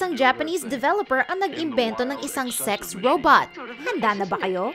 isang Japanese developer ang nag-imbento ng isang sex robot. Handa na ba kayo?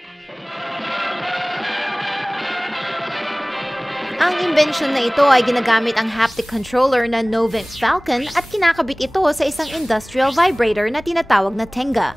Ang invention na ito ay ginagamit ang haptic controller na Novent Falcon at kinakabit ito sa isang industrial vibrator na tinatawag na Tenga.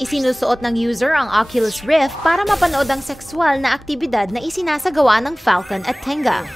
Isinusuot ng user ang Oculus Rift para mapanood ang sexual na aktibidad na isinasagawa ng Falcon at Tenga.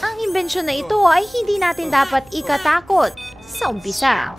Ang imbensyon na ito ay hindi natin dapat ikatakot sa umpisa.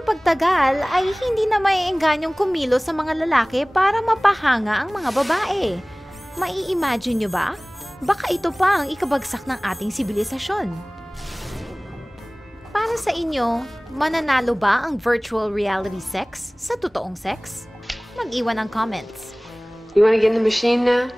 Pero pagtagal ay hindi na maiengganyong kumilo sa mga lalaki para mapahanga ang mga babae. Mai-imagine nyo ba? Baka ito pa ang ikabagsak ng ating sibilisasyon. Para sa inyo, mananalo ba ang virtual reality sex sa totoong sex? Mag-iwan ng comments. You want to get in the machine now?